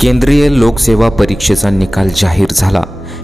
केंद्रीय लोकसेवा परीक्षेचा निकाल जाहीर झाला.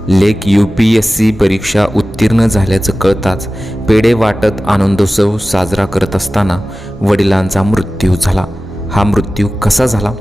लेख यू पी एस सी परीक्षा उत्तीर्ण झाल्याचं कळताच पेढे वाटत आनंदोत्सव साजरा करत असताना वडिलांचा मृत्यू झाला. हा मृत्यू कसा झाला?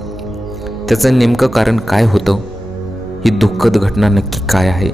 त्याचं नेमकं कारण काय होतं? ही दुःखद घटना नक्की काय आहे?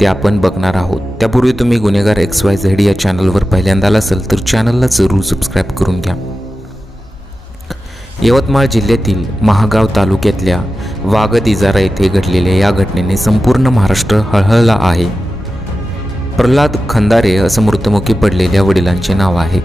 ते आपण बघणार आहोत. त्यापूर्वी तुम्ही गुन्हेगार एक्स वाय झेड या चॅनलवर पहिल्यांदा आला असेल तर चॅनलला जरूर सबस्क्राईब करून घ्या. यवतमाळ जिल्ह्यातील महागाव तालुक्यातल्या वागद येथे घडलेल्या या घटनेने संपूर्ण महाराष्ट्र हळहळला आहे. प्रल्हाद खंदारे असं मृत्युमुखी पडलेल्या वडिलांचे नाव आहे.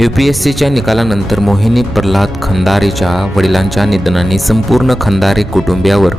यू पी एस सीच्या निकालानंतर मोहिनी प्रल्हाद खंदारेच्या वडिलांच्या निधनाने संपूर्ण खंदारे कुटुंबियावर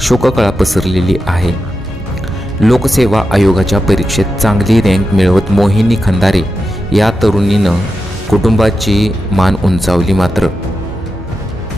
शोककळा पसरलेली आहे. लोकसेवा आयोगाच्या परीक्षेत चांगली रँक मिळवत मोहिनी खंदारे या तरुणीनं कुटुंबाची मान उंचावली मात्र.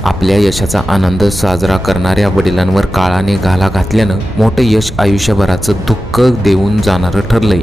आपल्या यशाचा आनंद साजरा करणाऱ्या वडिलांवर काळाने घाला घातल्यानं मोठं यश आयुष्यभराचं दुःख देऊन जाणारं ठरलंय.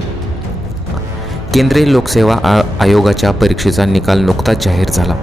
केंद्रीय लोकसेवा आ आयोगाच्या परीक्षेचा निकाल नुकताच जाहीर झाला.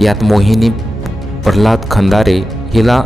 यात मोहिनी प्रल्हाद खंदारे हिला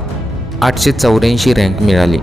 आठशे चौऱ्याऐंशी रँक मिळाली.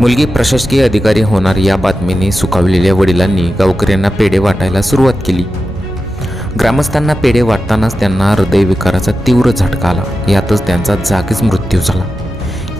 मुलगी प्रशासकीय अधिकारी होणार या बातमीने सुखावलेल्या वडिलांनी गावकऱ्यांना पेढे वाटायला सुरुवात केली. ग्रामस्थांना पेढे वाटतानाच त्यांना हृदयविकाराचा तीव्र झटका आला. यातच त्यांचा जागीच मृत्यू झाला.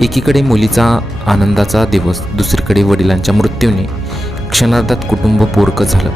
एकीकडे मुलीचा आनंदाचा दिवस दुसरीकडे वडिलांच्या मृत्यूने क्षणार्धात कुटुंब पोरकं झालं.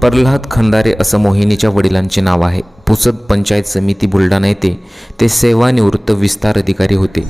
प्रल्हाद खंदारे असं मोहिनीच्या वडिलांचे नाव आहे. पुसद पंचायत समिती बुलढाणा येथे ते सेवानिवृत्त विस्तार अधिकारी होते.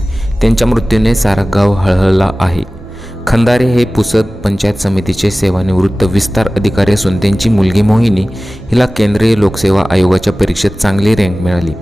त्यांच्या मृत्यूने सारा गाव हळहळला आहे. खंदारे हे पुसद पंचायत समितीचे सेवानिवृत्त विस्तार अधिकारी असून त्यांची मुलगी मोहिनी हिला केंद्रीय लोकसेवा आयोगाच्या परीक्षेत चांगली रँक मिळाली.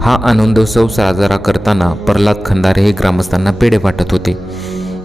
हा आनंदोत्सव साजरा करताना प्रल्हाद खंदारे हे ग्रामस्थांना पेढे वाटत होते.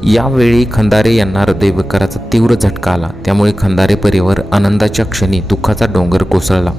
यावेळी खंदारे यांना हृदयविकाराचा तीव्र झटका आला. त्यामुळे खंदारे परिवार आनंदाच्या क्षणी दुःखाचा डोंगर कोसळला.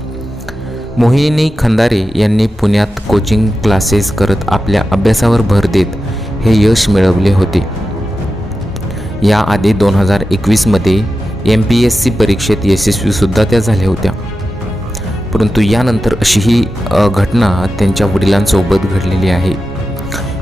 मोहिनी खंदारे यांनी पुण्यात कोचिंग क्लासेस करत आपल्या अभ्यासावर भर देत हे यश मिळवले होते. याआधी दोन हजार एकवीसमध्ये एम पी एस सी परीक्षेत यशस्वीसुद्धा त्या झाल्या होत्या. परंतु यानंतर अशी ही घटना त्यांच्या वडिलांसोबत घडलेली आहे.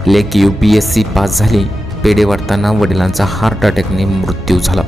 लेक U P S C pass झाली पेढे वाढताना वडिलांचा हार्ट अटॅकने मृत्यू झाला.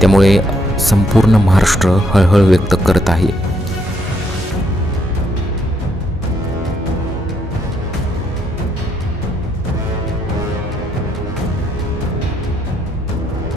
त्यामुळे संपूर्ण महाराष्ट्र हळहळ व्यक्त करत आहे.